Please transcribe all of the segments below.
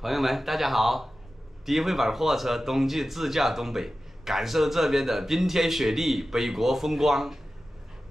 朋友们，大家好！低配版货车冬季自驾东北，感受这边的冰天雪地、北国风光。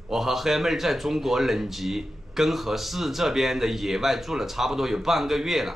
我和黑妹在中国冷极根河市这边的野外住了差不多有半个月了。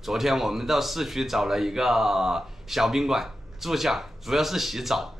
昨天我们到市区找了一个小宾馆住下，主要是洗澡。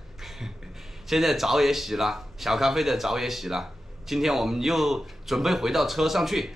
现在澡也洗了，小咖啡的澡也洗了。今天我们又准备回到车上去，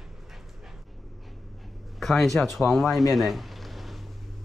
看一下窗外面呢。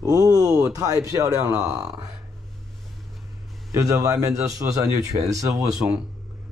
哦，太漂亮了！就这外面这树上就全是雾凇，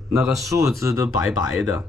那个树枝都白白的。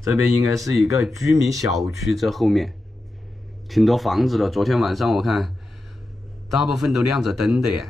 这边应该是一个居民小区，这后面挺多房子的。昨天晚上我看，大部分都亮着灯的耶。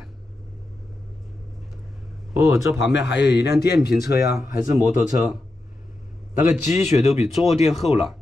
哦，这旁边还有一辆电瓶车呀，还是摩托车？那个积雪都比坐垫厚了。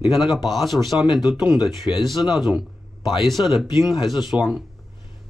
你看那个把手上面都冻的全是那种。白色的冰还是霜？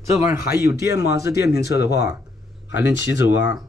这玩意儿还有电吗？是电瓶车的话，还能骑走啊？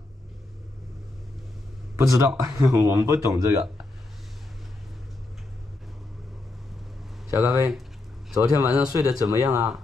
不知道，我们不懂这个。小咖啡，昨天晚上睡得怎么样啊？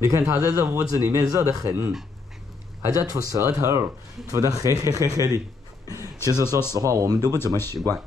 你看他在这屋子里面热得很，还在吐舌头，吐得黑黑黑黑的。其实说实话，我们都不怎么习惯。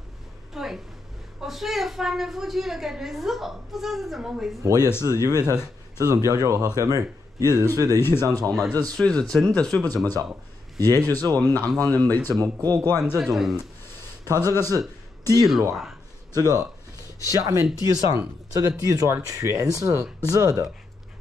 翻来覆去的感觉热，不知道是怎么回事。我也是，因为他这种标间，我和黑妹儿一人睡的一张床嘛，这睡着真的睡不怎么着。也许是我们南方人没怎么过惯这种，他这个是地暖，这个下面地上这个地砖全是热的。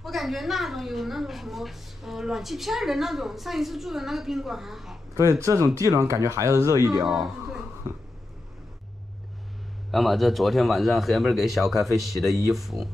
我感觉那种有那种什么呃暖气片的那种，上一次住的那个宾馆还好。对，这种地暖感觉还要热一点哦。看嘛，这昨天晚上黑妹给小咖啡洗的衣服，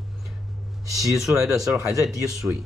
洗出来的时候还在滴水，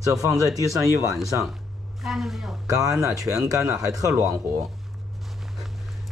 这放在地上一晚上，干了没有？干了，全干了，还特暖和。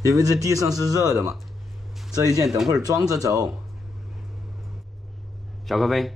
因为这地上是热的嘛。这一件等会儿装着走。小咖啡，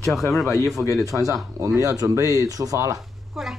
叫黑妹把衣服给你穿上，我们要准备出发了。过来。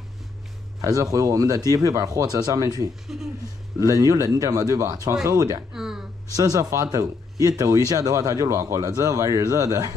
还是回我们的低配版货车上面去。冷又冷点嘛，对吧？穿厚点，嗯，瑟瑟发抖，一抖一下的话，它就暖和了。这玩意儿热的，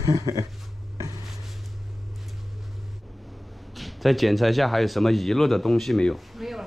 再检查一下还有什么遗漏的东西没有？没有了，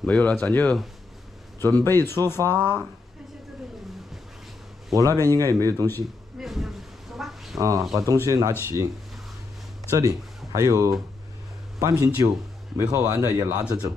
没有了，咱就准备出发。看一下这边？我那边应该也没有东西。没有没有，走吧。啊，把东西拿齐。这里还有半瓶酒，没喝完的也拿着走。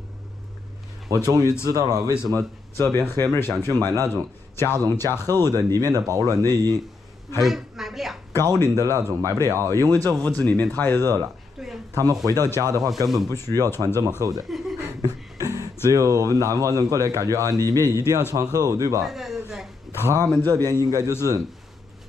我终于知道了为什么这边黑妹想去买那种加绒加厚的里面的保暖内衣，还有买不了高领的那种买不了，因为这屋子里面太热了。对呀。他们回到家的话根本不需要穿这么厚的，只有我们南方人过来感觉啊，里面一定要穿厚，对吧？对对对对。他们这边应该就是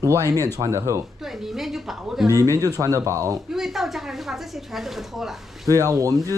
外面穿的厚，对，里面就薄的。里面就穿的薄。因为到家了就把这些全都给脱了。对呀，我们就。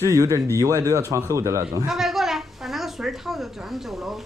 就有点里外都要穿厚的那种。咖啡过来，把那个绳套着，转走喽。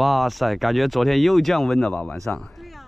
哇塞，感觉昨天又降温了吧？晚上。对呀。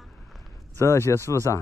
这些树上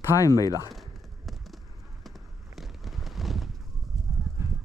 太美了，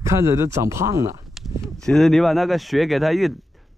看着都长胖了。其实你把那个雪给它一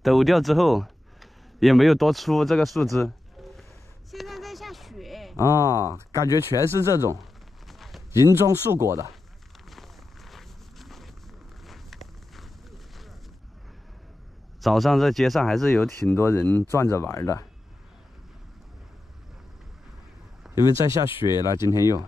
抖掉之后，也没有多粗这个树枝。现在在下雪。啊，感觉全是这种银装素裹的。早上在街上还是有挺多人转着玩的，因为在下雪了，今天又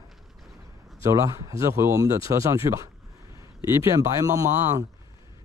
走了，还是回我们的车上去吧。一片白茫茫，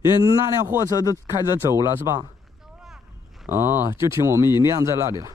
因为那辆货车都开着走了，是吧？走了。哦，就停我们一辆在那里了，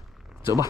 走吧。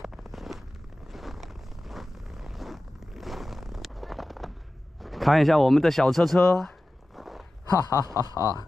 看一下我们的小车车，哈哈哈哈。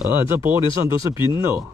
呃，这玻璃上都是冰哦，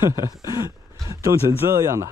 冻成这样了。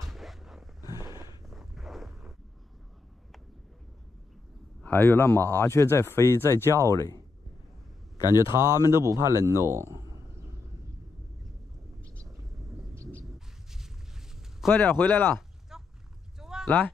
还有那麻雀在飞在叫嘞，感觉它们都不怕冷哦。快点回来了，走，走吧。来，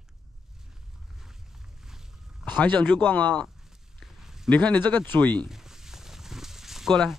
还想去逛啊？你看你这个嘴，过来，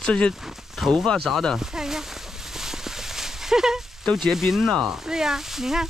这些头发啥的看一下，都结冰了，对呀、你看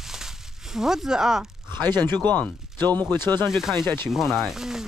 胡子啊，还想去逛？走，我们回车上去看一下情况来。嗯。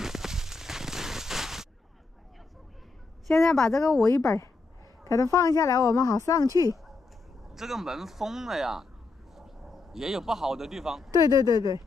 现在把这个尾板给它放下来，我们好上去。这个门封了呀，也有不好的地方，对对对对，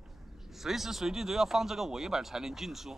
随时随地都要放这个尾板才能进出。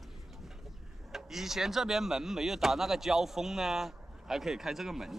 以前这边门没有打那个胶封呢，还可以开这个门，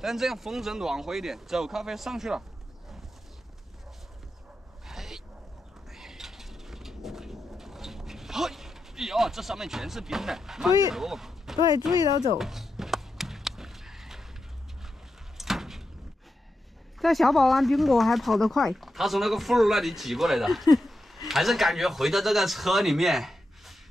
但这样风筝暖和一点。走，咖啡上去了。嘿，哎呦，这上面全是冰的，慢注意对，注意到走。这小保安比我还跑得快。他从那个富路那里挤过来的，还是感觉回到这个车里面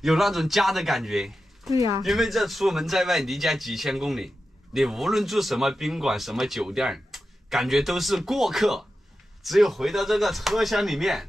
有那种家的感觉。对呀、因为这出门在外，离家几千公里，你无论住什么宾馆、什么酒店，感觉都是过客。只有回到这个车厢里面，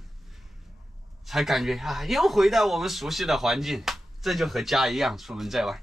才感觉啊，又回到我们熟悉的环境，这就和家一样。出门在外，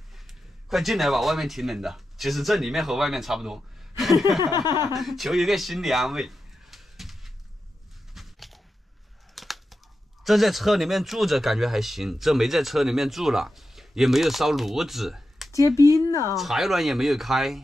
快进来吧，外面挺冷的。其实这里面和外面差不多，求一个心理安慰。这在车里面住着感觉还行，这没在车里面住了，也没有烧炉子，结冰了啊！采暖也没有开，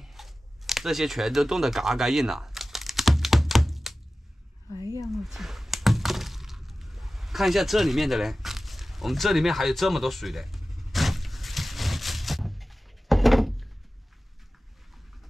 这些全都冻得嘎嘎硬了。哎呀，我操！看一下这里面的嘞，我们这里面还有这么多水嘞。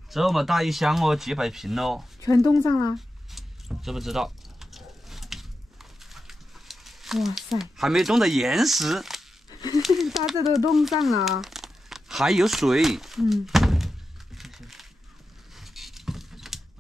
这么大一箱哦，几百瓶哦，全冻上了。知不知道？哇塞，还没冻的岩石，它这都冻上了啊！还有水嗯，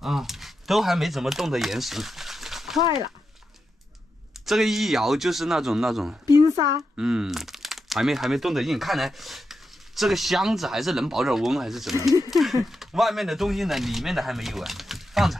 啊，都还没怎么冻的岩石。快了，这个一摇就是那种那种，冰沙。嗯，还没还没冻得硬，看来这个箱子还是能保点温，还是怎么？外面的冻硬了，里面的还没有啊，放着。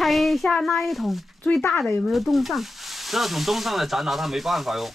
看一下那一桶最大的有没有冻上？这桶冻上了，咱拿它没办法哟，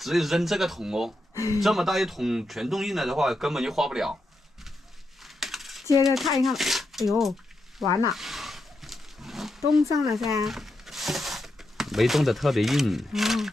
只有扔这个桶哦。这么大一桶全冻硬了的话，根本就化不了。接着看一看，哎呦，完了，冻上了噻。没冻得特别硬，嗯，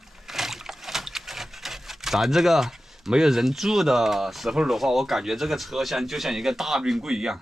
咱这个没有人住的时候的话，我感觉这个车厢就像一个大冰柜一样。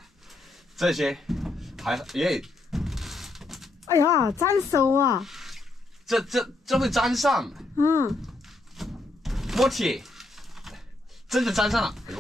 这些还耶，哎呀，粘手啊！这这这会粘上，嗯，摸铁，真的粘上了。哎呦，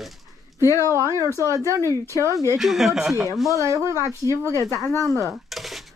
别的网友说了，叫你千万别去摸铁，摸了会把皮肤给粘上的。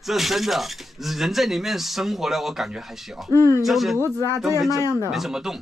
这真的人在里面生活了，我感觉还行啊。嗯，有炉子啊，这样那样的没。怎么动。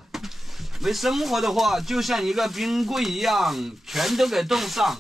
没生活的话，就像一个冰柜一样，全都给冻上。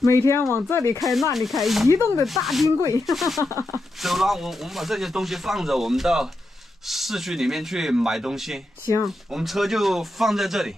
每天往这里开那里开，移动的大冰柜。走了，我我们把这些东西放着，我们到市区里面去买东西。行，我们车就放在这里，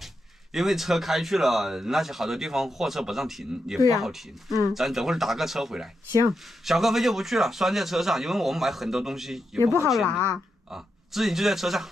因为车开去了，那些好多地方货车不让停，也不好停。嗯，咱等会儿打个车回来。行，小咖啡就不去了，拴在车上，因为我们买很多东西也不好拿。啊，自己就在车上。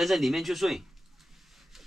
在这里面去睡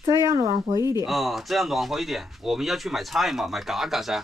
这样暖和一点。啊、这样暖和一点。我们要去买菜嘛，买嘎嘎噻，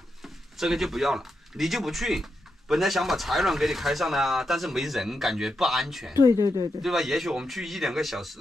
这个就不要了，你就不去。本来想把采暖给你开上的啊，但是没人，感觉不安全，对对对对对吧？也许我们去一两个小时，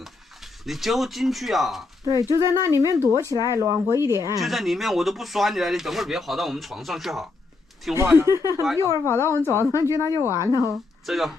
你就进去啊，对，就在那里面躲起来，暖和一点。就在里面，我都不拴你了，你等会儿别跑到我们床上去哈，听话呀。乖一会儿跑到我们床上去，那就完了哦。这个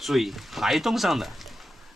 水还冻上的，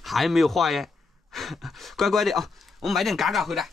还没有化耶，乖乖的啊、我们买点嘎嘎回来。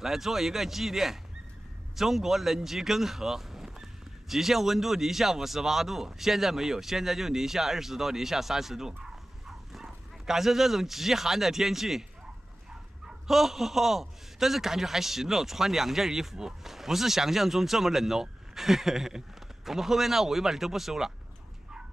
来做一个纪念，中国冷极根河，极限温度零下五十八度，现在没有，现在就零下二十多，零下三十度，感受这种极寒的天气。吼吼吼！但是感觉还行哦，穿两件衣服，不是想象中这么冷哦。我们后面那尾板都不收了，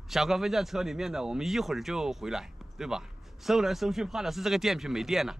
小咖啡在车里面的，我们一会儿就回来，对吧？收来收去，怕的是这个电瓶没电了。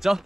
走，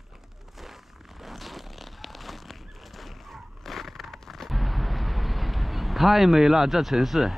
太美了，这城市，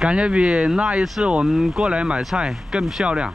感觉比那一次我们过来买菜更漂亮。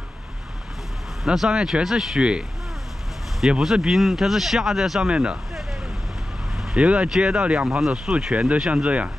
那上面全是雪，也不是冰，它是下在上面的。对对。一个街道两旁的树全都像这样。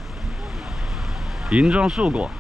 银装素裹。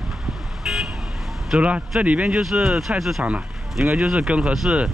走了，这里边就是菜市场了，应该就是根河市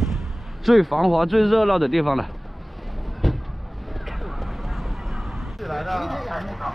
最繁华、最热闹的地方了。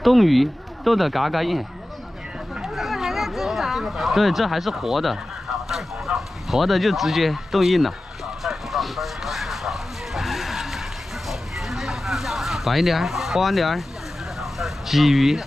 冻鱼冻得嘎嘎硬，对，这还是活的，活的就直接冻硬了。白鲢、花鲢、鲫鱼，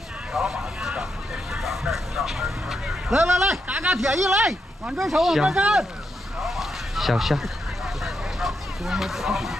来来来，嘎嘎便宜来，往这瞅，往这看。小虾，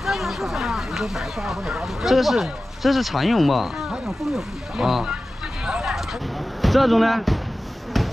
这个是什么？这个是这是蚕蛹吧？啊，这种呢？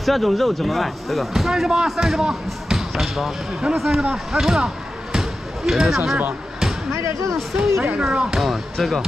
这种肉怎么卖？这个三十八，三十八，三十八，全都三十八，来多少？一都三十八。。买点这种瘦一点的。啊！嗯，这个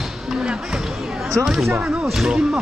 这种吧下面，能有十斤吧？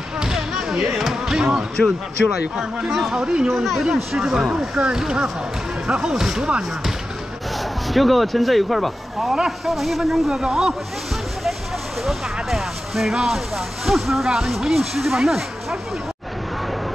啊，就就那一块。这是草地牛，你回去你吃去吧肉干肉还好，还厚实，多板呢。就给我称这一块吧。好了，稍等一分钟，哥哥啊。哪个？不石头疙瘩，你回去你吃去吧，嫩。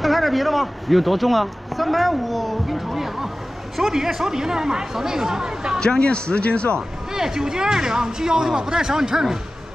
再看点别的吗？有多重啊？三百五，我给你瞅一眼啊。手底下手底下那儿码，扫那个行。将近十斤是吧？对，九斤二两，你去要去吧，不带少你称你。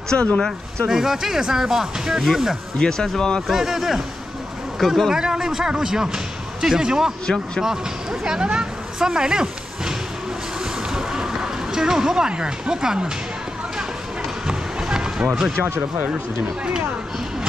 这种呢？这种哪个？这个三十八，这是炖的。也也三十八吗？够对对对，够够来这样肋巴扇都行。这些行吗？行行，啊，多钱了呢？三百六。这肉多板正，多干呢。哇，这加起来怕有二十斤了，对呀、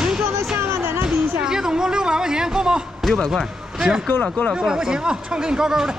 能装得下吗？在那冰箱这。些总共六百块钱，够吗？六百块。行，够了够了六百块钱啊，秤给你高高的。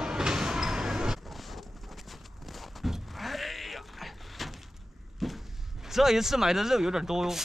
这一次买的肉有点多哟，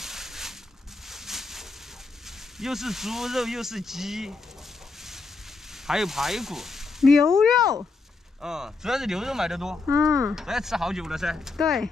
又是猪肉又是鸡，还有排骨。牛肉。嗯，主要是牛肉买的多，嗯，这要吃好久了噻。对。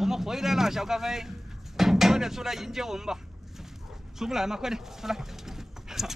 我们回来了，小咖啡，快点出来迎接我们吧。出不来吗？快点出来。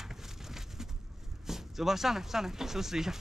走吧，上来上来，收拾一下。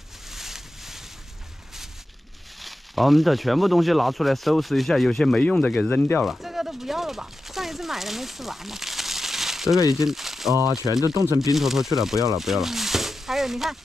把我们的全部东西拿出来收拾一下，有些没用的给扔掉了。这个都不要了吧？上一次买的没吃完呢。这个已经啊、全都冻成冰坨坨去了，不要了不要了，还有你看，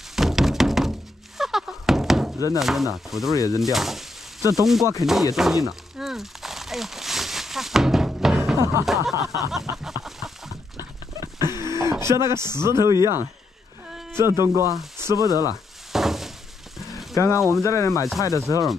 扔了扔了，土豆也扔掉了。这冬瓜肯定也冻硬了。嗯，哎呦，看 像那个石头一样。这冬瓜吃不得了。刚刚我们在那里买菜的时候，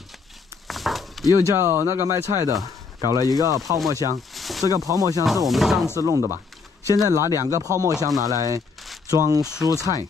又叫那个卖菜的搞了一个泡沫箱。这个泡沫箱是我们上次弄的吧？现在拿两个泡沫箱拿来装蔬菜，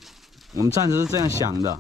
我们暂时是这样想的。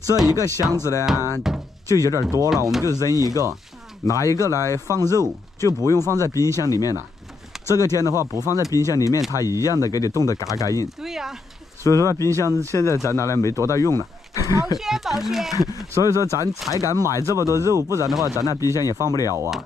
这一个箱子呢就有点多了，我们就扔一个，拿一个来放肉，就不用放在冰箱里面了。这个天的话，不放在冰箱里面，它一样的给你冻得嘎嘎硬。对呀、所以说冰箱现在咱拿来没多大用了，保鲜保鲜。所以说咱才敢买这么多肉，不然的话咱那冰箱也放不了啊。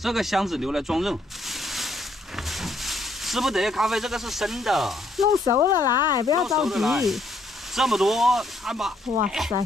这个箱子留来装肉，吃不得咖啡，这个是生的，弄熟了来，不要着急。这么多，看吧，哇塞，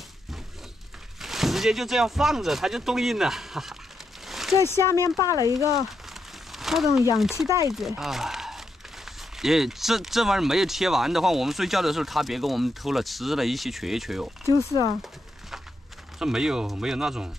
直接就这样放着，它就冻硬了。这下面挂了一个那种氧气袋子，也这这玩意儿没有贴完的话，我们睡觉的时候他别给我们偷了吃了，一起缺缺哦。就是啊，这没有没有那种，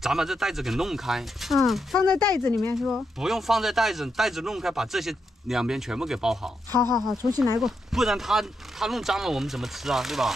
咱把这袋子给弄开，嗯，放在袋子里面是不？不用放在袋子，袋子弄开，把这些两边全部给包好，好好好，重新来过。不然它它弄脏了，我们怎么吃啊？对吧？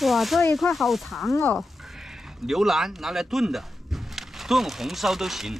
哇，这一块好长哦。牛腩拿来炖的，炖红烧都行。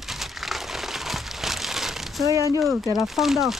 这样就给它放到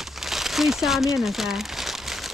最下面了噻。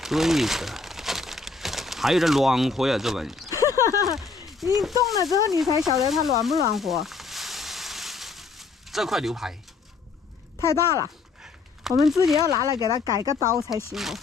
对的，还有点暖和呀，这玩意。你冻了之后，你才晓得它暖不暖和。这块牛排，太大了，我们自己要拿来给它改个刀才行哦。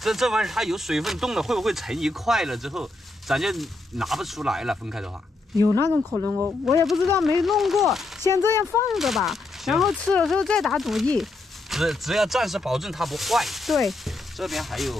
这这玩意儿它有水分，冻了会不会成一块了之后，咱就拿不出来了。分开的话，有那种可能哦，我也不知道，没弄过，先这样放着吧，然后吃的时候再打主意。只只要暂时保证它不坏。对，这边还有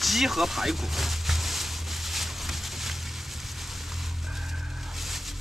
鸡和排骨，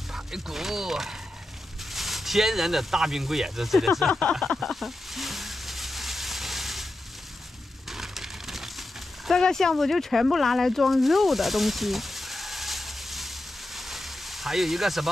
排骨，天然的大冰柜啊，这真的是。这个箱子就全部拿来装肉的东西。还有一个什么？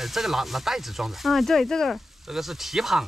哎，这个拿拿袋子装的，嗯，对，这个。这个是蹄膀。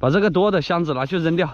把这个多的箱子拿去扔掉，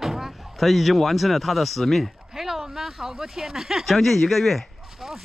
好啊，他已经完成了他的使命，陪了我们好多天了。将近一个月。哦。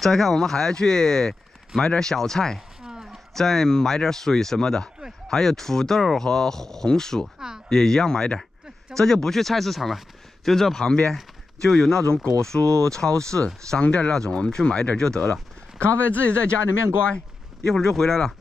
再看，我们还要去买点小菜，嗯，再买点水什么的，对。还有土豆和红薯啊，也一样买点。对，这就不去菜市场了，就这旁边就有那种果蔬超市、商店那种，我们去买点就得了。咖啡自己在家里面乖，一会儿就回来了。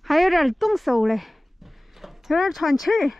还有点冻手嘞，有点喘气儿。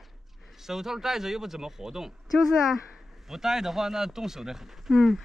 手套戴着又不怎么活动，就是啊，不戴的话那冻手的很。嗯，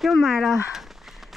又买了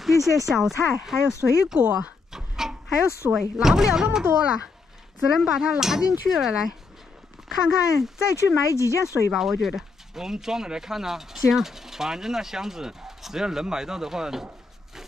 一些小菜，还有水果，还有水，拿不了那么多了，只能把它拿进去了。来看看，再去买几件水吧，我觉得我们装着来看呢、行，反正那箱子只要能买到的话，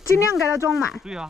尽量给它装满。对啊。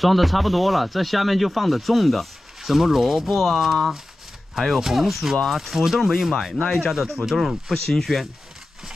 装的差不多了，这下面就放的重的，什么萝卜啊，还有红薯啊，土豆没有买，那一家的土豆不新鲜。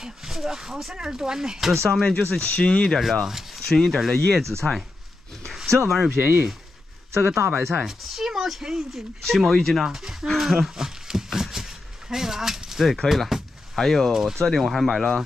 哎呀，这个好生点端呢。这上面就是轻一点的，轻一点的叶子菜，这玩意儿便宜，这个大白菜七毛钱一斤，七毛一斤啊。可以了啊。对，可以了。还有这里我还买了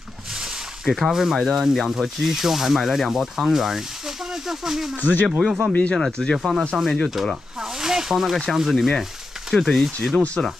给咖啡买的两坨鸡胸，还买了两包汤圆，我放在这上面吗？直接不用放冰箱了，直接放到上面就得了，好嘞。放那个箱子里面，就等于急冻室了。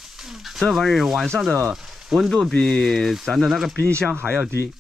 这玩意儿晚上的温度比咱的那个冰箱还要低。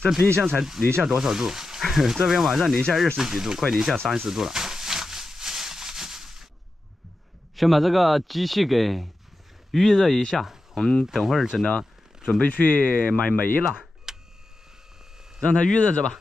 这冰箱才零下多少度？这边晚上零下二十几度，快零下三十度了。先把这个机器给预热一下，我们等会儿整的准备去买煤了，让它预热着吧。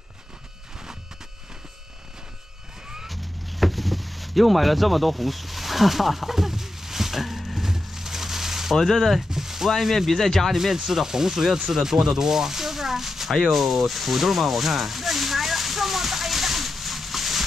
又买了这么多红薯，哈哈哈。我这的外面比在家里面吃的红薯要吃的多得多。就是啊。还有土豆嘛，我看这里来了这么大一袋，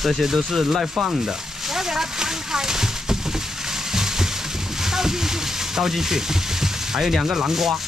这些都是耐放的，我要给它摊开，倒进去。倒进去。还有两个南瓜，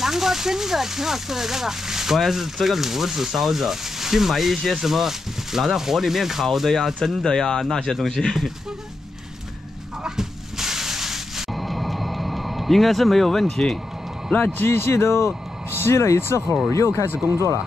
南瓜真的挺好吃的，这个。关键是这个炉子烧着，去买一些什么拿在火里面烤的呀、蒸的呀那些东西。好了，应该是没有问题。那机器都吸了一次火，又开始工作了，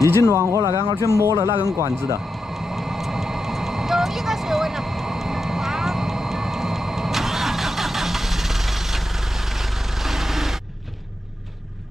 已经暖和了。刚刚去摸了那根管子的，有一个水温了。好。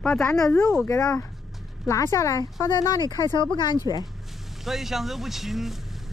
把咱的肉给它拿下来，放在那里开车不安全，这一箱肉不轻。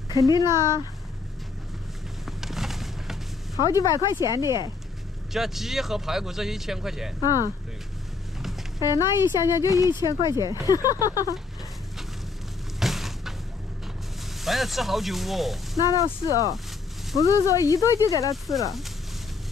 肯定啦。好几百块钱的，加鸡和排骨这一千块钱。嗯。对。哎，那一箱箱就一千块钱。咱要吃好久哦，那倒是哦，不是说一顿就给它吃了。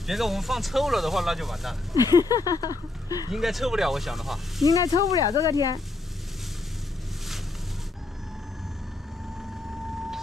别给我们放臭了的话，那就完蛋了。应该臭不了，我想的话。应该臭不了这个天。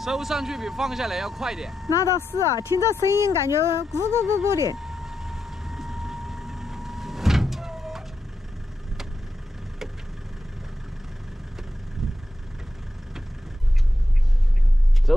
收上去比放下来要快点。那倒是啊，听这声音感觉咕咕咕咕的。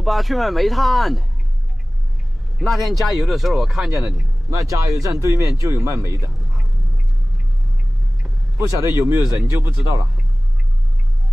吧，去买煤炭。那天加油的时候，我看见了你，那加油站对面就有卖煤的，不晓得有没有人就不知道了。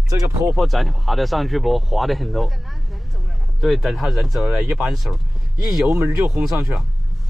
这个坡坡咱爬得上去不？滑得很多。等他人走了，对，等他人走了，一扳手，一油门就轰上去了。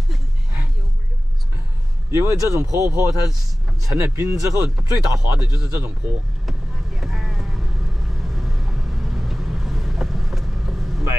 油门就不上。因为这种坡坡它成了冰之后，最打滑的就是这种坡。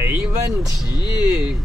没问题，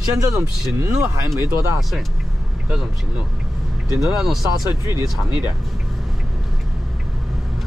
像这种平路还没多大事儿，这种平路，顶着那种刹车距离长一点。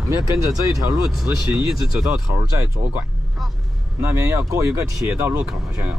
我们要跟着这一条路直行，一直走到头再左拐。好，那边要过一个铁道路口，好像要。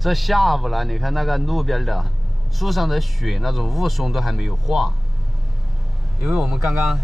这下午了，你看那个路边的树上的雪，那种雾凇都还没有化。因为我们刚刚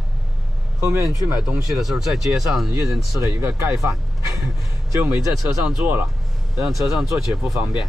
后面去买东西的时候，在街上一人吃了一个盖饭，就没在车上坐了，这样车上坐起来不方便。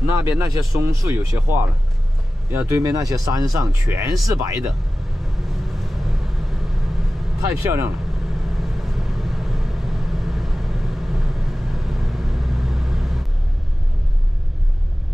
那边那些松树有些化了，你看对面那些山上全是白的，太漂亮了。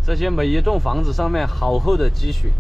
这些每一栋房子上面好厚的积雪，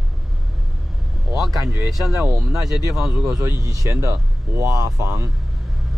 我感觉像在我们那些地方，如果说以前的瓦房，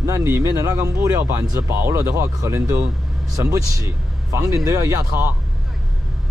那里面的那个木料板子薄了的话，可能都升不起，房顶都要压塌。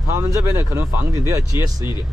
他们这边的可能房顶都要结实一点，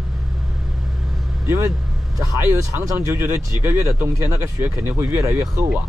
因为还有长长久久的几个月的冬天，那个雪肯定会越来越厚啊。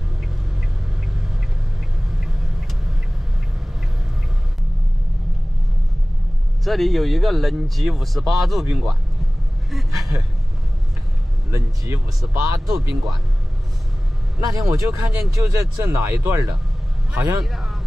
这里有一个冷极五十八度宾馆，冷极五十八度宾馆。那天我就看见就在这哪一段的，好像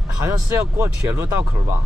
好像是要过铁路道口吧？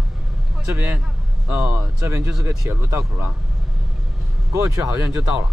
这边，哦，这边就是个铁路道口啊，过去好像就到了。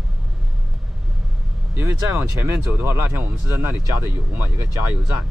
因为再往前面走的话，那天我们是在那里加的油嘛，一个加油站。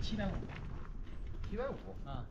七百五，七百五啊，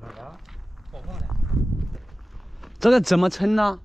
哪个？好放的。这个怎么称呢？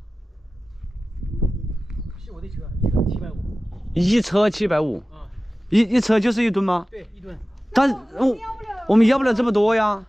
是我的车，一车七百五。一车七百五，啊，一一车就是一吨吗？对，一吨。但是我们我要不了，我们要不了这么多呀，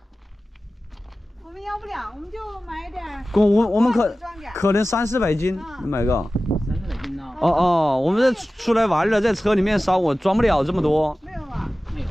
我们要不了，我们就买点儿我我我们可可能三四百斤嗯买个。三四百斤呢。哦哦，我们这出来玩了，在车里面烧，我装不了这么多。没有啊？没有。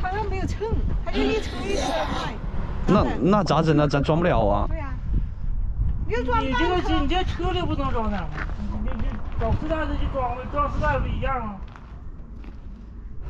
他那没有秤，他就一车一车卖。那那咋整呢？咱装不了啊。对呀，你就装你这个车你这车里不能装点吗？你你找塑料袋就装呗，装塑料不一样吗？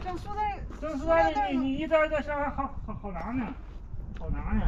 装塑料，装塑料袋你你一袋一袋上还好好好拿呢，好拿呢。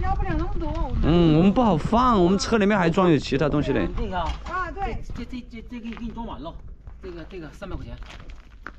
要不了那么多。嗯，我们不好放，我们车里面还装有其他东西嘞。这个啊，啊，对，这这这这给你给你装满了，这个这个三百块钱，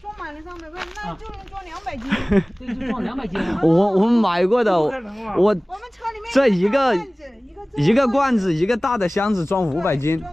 装满了三百块，那啊就能装两百斤。这就装两百斤。我我们买过的，我我们车里面这一个一个这一个罐子一个大的箱子装五百斤。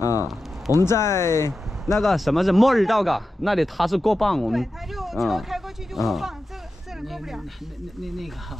嗯，我们在那个什么是莫尔道嘎那里，他是过磅，我对们，他就车嗯开过去就嗯不放，这个这人过不了。那那那那个哈，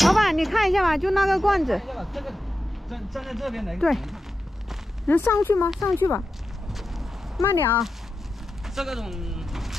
老板，你看一下吧，就那个罐子，这个这个站站在这边来对能上去吗？上去吧，慢点啊。这个种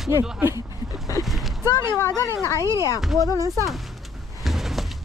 耶，这里吧，这里矮一点，我都能上。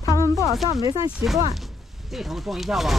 他们不好上，没上习惯。这桶装一下吧。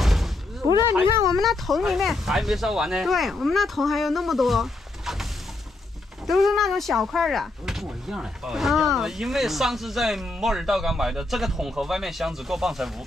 不是，你看我们那桶里面，还没烧完呢。对我们那桶还有那么多，都是那种小块的。都是跟我一样的。哦啊因为上次在莫尔道港买的这个桶和外面箱子过磅才五，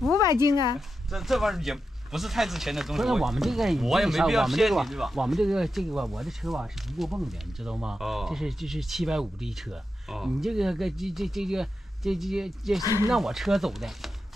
五百斤啊！这这玩意儿也不是太值钱的东西。不是我们这个，我也没必要我们这个骗你对吧我们这个这个吧，我的车吧是不过磅的，你知道吗？哦这是这是七百五的一车，哦你这个个这这这个这这这是让我车走的，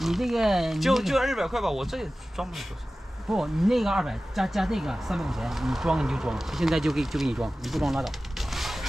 你这个就就那个二百块吧，我这也装不了多少。不，你那个二百加加这个三百块钱，你装你就装，现在就给就给你装，你不装拉倒。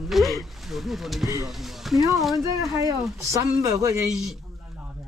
你看我们这个还有，三百块钱一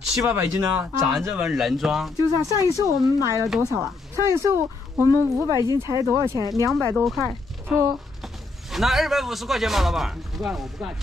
七八百斤呢，啊咱这玩意儿能装。就是啊，上一次我们买了多少啊？上一次我我们五百斤才多少钱？两百多块。说那二百五十块钱吧，老板。不干，我不干。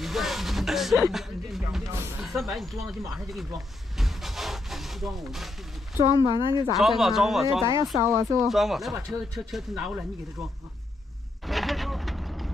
你这你这你这你三百你装了就马上就给你装，你不装我就装吧，那就咋整装吧啊？装吧装吧那咱要烧啊，是不？装吧来，把车车车拿过来，你给他装啊，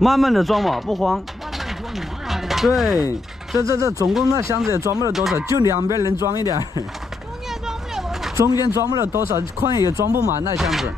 慢慢的装吧，不慌。慢慢你装，你忙啥呀？对，这这这总共那箱子也装不了多少，就两边能装一点儿，中间装不了多少。中间装不了多少，况且也装不满那箱子。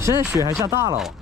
现在雪还下大了哦，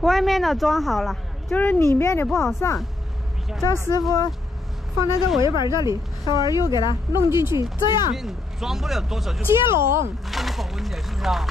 外面的装好了，就是里面的不好上。这师傅放在这尾板这里，后儿又给它弄进去，这样装不了多少就接拢。这么保温点是不是啊？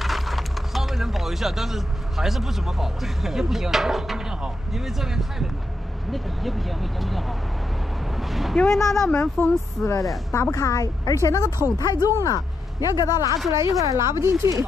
稍微能保一下，但是还是不怎么保，温。也不行，底下不行好，因为这边太冷了。你那底下不行，底下不行好。因为那道门封死了的，打不开，而且那个桶太重了，你要给它拿出来，一会儿拿不进去。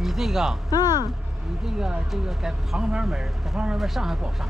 你这个，嗯，你这个这个在旁边门，在旁边门上还不好上。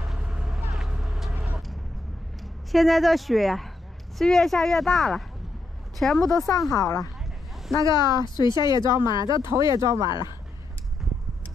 现在这雪呀、是越下越大了，全部都上好了，那个水箱也装满了，这头也装满了。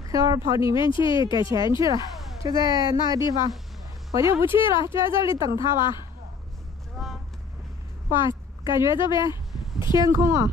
黑娃跑里面去给钱去了，就在那个地方，我就不去了，就在这里等他吧。哇，感觉这边天空啊，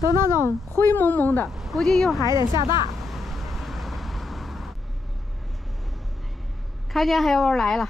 都那种灰蒙蒙的，估计一会儿还得下大。看见黑娃来了，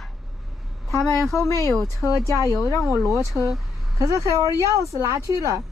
他们后面有车加油，让我挪车，可是黑娃钥匙拿去了，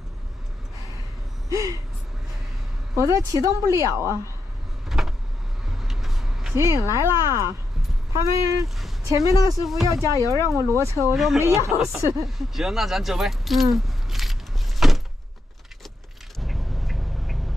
我这启动不了啊。行，来啦，他们前面那个师傅要加油，让我挪车，我说没钥匙。行，那咱走呗。嗯，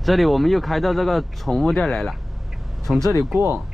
这里我们又开到这个宠物店来了，从这里过，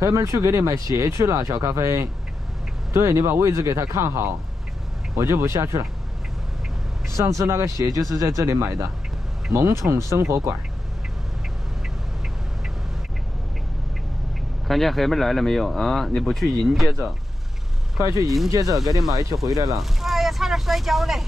黑妹去给你买鞋去了，小咖啡。对你把位置给他看好，我就不下去了。上次那个鞋就是在这里买的，萌宠生活馆。看见黑妹来了没有啊？你不去迎接着，快去迎接着，给你买一起回来了。哎呀，差点摔跤嘞！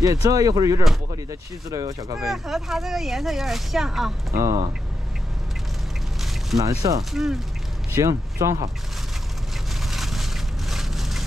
耶，这一会儿有点符合你的气质了哟，小咖啡。这个和它这个颜色有点像啊。嗯，蓝色，嗯，行，装好。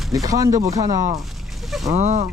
你看都不看呐、啊？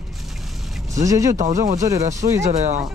直接就倒在我这里来睡着了呀？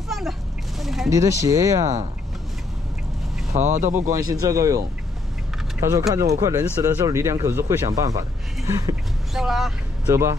你的鞋呀，他都不关心这个哟。他说看着我快冷死的时候，你两口子会想办法的。走了啊。走吧。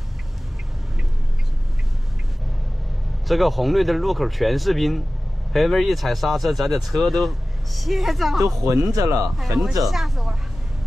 这个红绿灯路口全是冰，黑妹一踩刹车，咱的车都 歇着。都混着了，横着。吓死我了。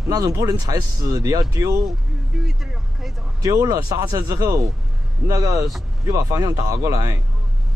那种不能踩死，你要丢，绿灯啊，可以走。丢了刹车之后，那个又把方向打过来。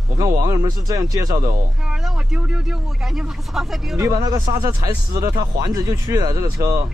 我看网友们是这样介绍的哦，开玩让我丢丢丢，我赶紧把刹车丢了。你把那个刹车踩死了，它环着就去了。这个车，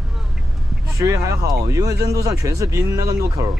雪还好，因为这路上全是冰，那个路口，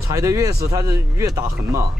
踩得越死，它是越打横嘛。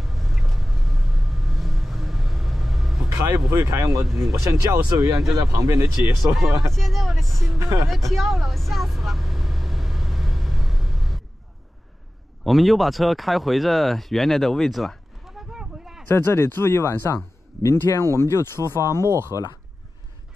我开不会开，我我像教授一样就在旁边的解说。哎，现在我的心都在跳了，我吓死了。我们又把车开回这原来的位置了。在这里住一晚上，明天我们就出发漠河了。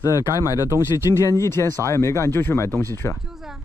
这该买的东西，今天一天啥也没干，就去买东西去了。就是啊，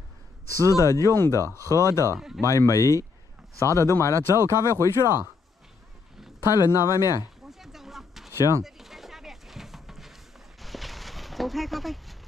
吃的、用的、喝的，买煤，啥的都买了。走，咖啡回去了。太冷了，外面。我先走了，行。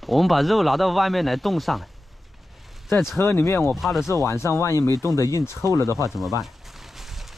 我们把肉拿到外面来冻上。在车里面，我怕的是晚上万一没冻得硬，臭了的话怎么办？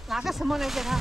拿个什么来给它，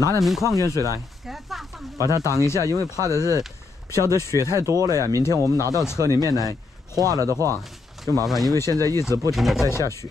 拿两瓶矿泉水来。给它炸上。把它挡一下，因为怕的是飘的雪太多了呀。明天我们拿到车里面来化了的话，就麻烦，因为现在一直不停的在下雪。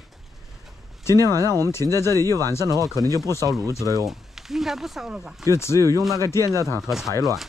今天晚上我们停在这里一晚上的话，可能就不烧炉子了哟，应该不烧了吧？就只有用那个电热毯和采暖。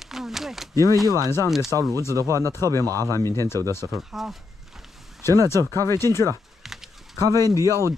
因为一晚上你烧炉子的话，那特别麻烦。明天走的时候，好。行了，走，咖啡进去了。咖啡，你要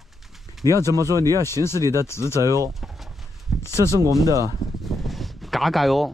你要怎么说？你要行使你的职责哟。这是我们的嘎嘎哟，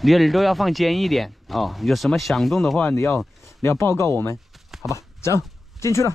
你耳朵要放尖一点哦。有什么响动的话，你要你要报告我们，好吧？走，进去了。